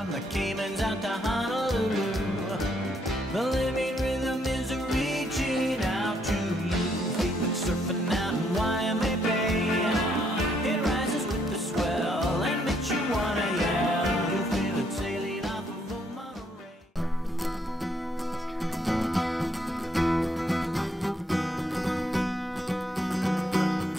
From the Caymans out to Honolulu, the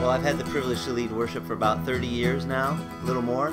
Well, I've had the privilege to lead worship for about 30 years now, a little more.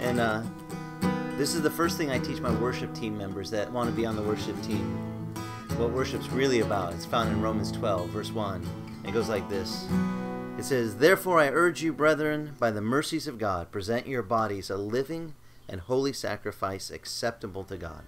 And uh, this is the first thing I teach my worship team members that want to be on the worship team. What worship's really about. It's found in Romans 12, verse 1. It goes like this. It says, Therefore I urge you, brethren, by the mercies of God, present your bodies a living and holy sacrifice acceptable to God,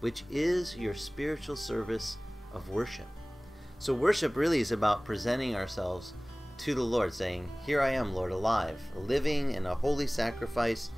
which is your spiritual service of worship. So, worship really is about presenting ourselves to the Lord, saying, Here I am, Lord, alive, living in a holy sacrifice.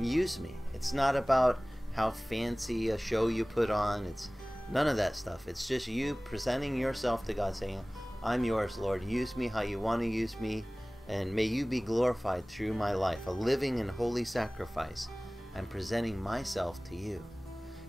Use me. It's not about how fancy a show you put on. It's none of that stuff. It's just you presenting yourself to God, saying, I'm yours, Lord. Use me how you want to use me, and may you be glorified through my life, a living and holy sacrifice. I'm presenting myself to you.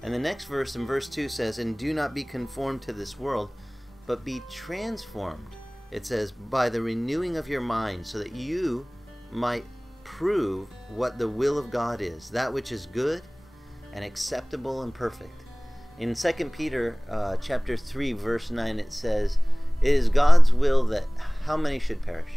And the next verse in verse 2 says, And do not be conformed to this world, but be transformed. It says, By the renewing of your mind, so that you might prove what the will of God is, that which is good and acceptable and perfect. In 2 Peter uh, chapter 3, verse 9, it says, It is God's will that how many should perish?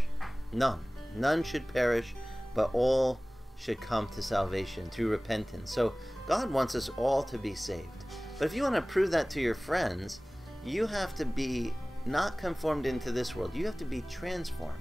None. None should perish, but all should come to salvation through repentance. So God wants us all to be saved. But if you want to prove that to your friends, you have to be not conformed into this world. You have to be transformed.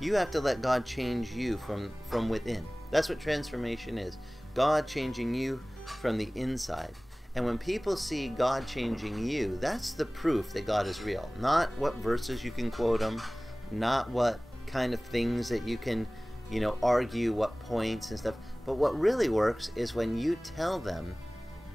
You have to let God change you from from within. That's what transformation is. God changing you from the inside. And when people see God changing you, that's the proof that God is real. Not what verses you can quote them, not what kind of things that you can, you know, argue what points and stuff. But what really works is when you tell them,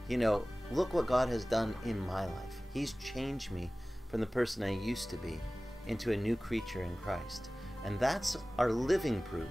you know, look what God has done in my life. He's changed me from the person I used to be into a new creature in Christ. And that's our living proof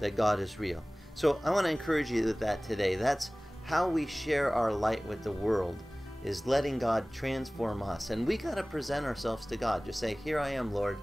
that God is real. So I want to encourage you with that today. That's how we share our light with the world is letting God transform us. And we got to present ourselves to God. Just say, Here I am, Lord.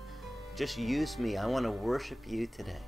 Just use me. I want to worship you today.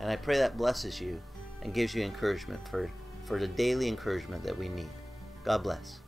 And I pray that blesses you and gives you encouragement for, for the daily encouragement that we need. God bless.